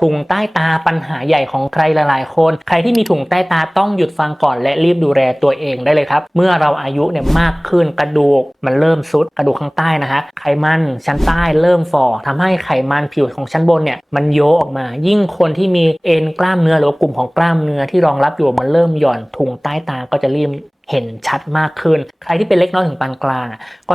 ถุงใต้ตาปัญหาใหญ่ของใครหลายๆ คน ใครที่มีถุงใต้ตาต้องหยุดฟังก่อนและรีบดูแลตัวเองได้เลยครับ เมื่อเราอายุเนี่ยมากขึ้นกระดูกมันเริ่มซุดกระดูกข้างใต้นะฮะไขมันชั้นใต้เริ่มฝ่อทำให้ไขมันผิวของชั้นบนเนี่ยมันโยกออกมา ยิ่งคนที่มีเอ็นกล้ามเนื้อหรือว่ากลุ่มของกล้ามเนื้อที่รองรับอยู่มันเริ่มหย่อนถุงใต้ตาก็จะรีบ เห็นชัดมากขึ้น ใครที่เป็นเล็กน้อยถึงปานกลาง ก็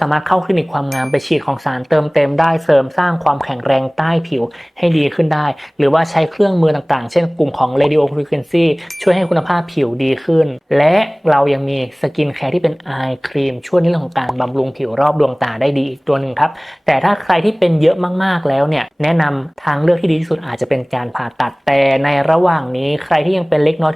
สามารถเข้าคลินิกความงามไปฉีดของสารเติมเต็มได้เสริมสร้างความแข็งแรงใต้ผิวให้ดีขึ้นได้ หรือว่าใช้เครื่องมือต่างๆ เช่นกลุ่มของ radio frequency ช่วยให้คุณภาพผิวดีขึ้น และเรายังมีสกินแคร์ที่เป็น eye cream ช่วยในเรื่องของการบำรุงผิวรอบดวงตาได้ดีอีกตัวหนึ่งครับ แต่ถ้าใครที่เป็นเยอะมากๆแล้วเนี่ยแนะนำทางเลือกที่ดีที่สุดอาจจะเป็นการผ่าตัดแต่ในระหว่างนี้ใครที่ยังเป็นเล็กน้อย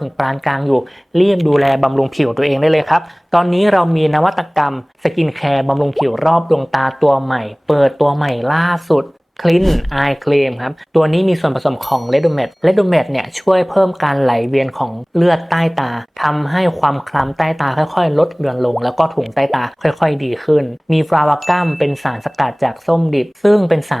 ถึงปานกลางอยู่รีบดูแลบำรุงผิวตัวเองได้เลยครับ ตอนนี้เรามีนวัตกรรมสกินแคร์บำรุงผิวรอบดวงตาตัวใหม่ เปิดตัวใหม่ล่าสุด คลินไอครีมครับ ตัวนี้มีส่วนผสมของเลดโดเมดเลดโดเมดเนี่ยช่วยเพิ่มการไหลเวียนของเลือดใต้ตาทำให้ความคล้ำใต้ตาค่อยๆ ลดเลือนลง แล้วก็ถุงใต้ตาค่อยๆ ดีขึ้น มีฟลาวากัมเป็นสารสกัดจากส้มดิบ ซึ่งเป็นสา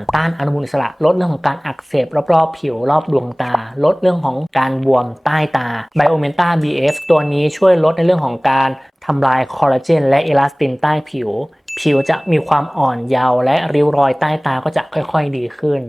รต้านอนุมูลอิสระ ลดเรื่องของการอักเสบรอบๆผิวรอบดวงตา ลดเรื่องของการบวมใต้ตาไบโอเมนตา BF ตัวนี้ช่วยลดในเรื่องของการทำลายคอลลาเจนและเอลาสตินใต้ผิว ผิวจะมีความอ่อนเยาว์และริ้วรอยใต้ตาก็จะค่อยๆดีขึ้น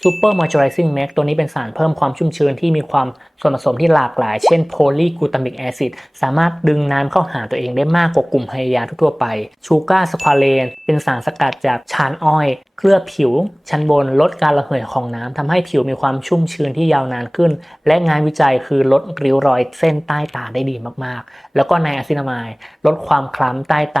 Super Moisturizing Mask ตัวนี้เป็นสารเพิ่มความชุ่มชื้นที่มีความส่วนผสมที่หลากหลาย เช่น Polyglutamate Acid สามารถดึงน้ำเข้าหาตัวเองได้มากกว่ากลุ่มไฮยาทั่วไป Sugar Squalane เป็นสารสกัดจากชานอ้อย เคลือบผิว ชั้นบนลดการระเหยของน้ำทำให้ผิวมีความชุ่มชื้นที่ยาวนานขึ้น และงานวิจัยคือลดริ้วรอยเส้นใต้ตาได้ดีมากๆ แล้วก็ไนอะซินามายลดความคล้ำใต้ต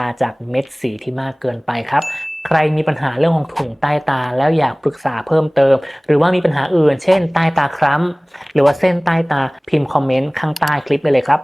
าจากเม็ดสีที่มากเกินไปครับ ใครมีปัญหาเรื่องของถุงใต้ตา แล้วอยากปรึกษาเพิ่มเติม หรือว่ามีปัญหาอื่น เช่น ใต้ตาคล้ำหรือว่าเส้นใต้ตาพิมพ์คอมเมนต์ข้างใต้คลิปได้เลยครับ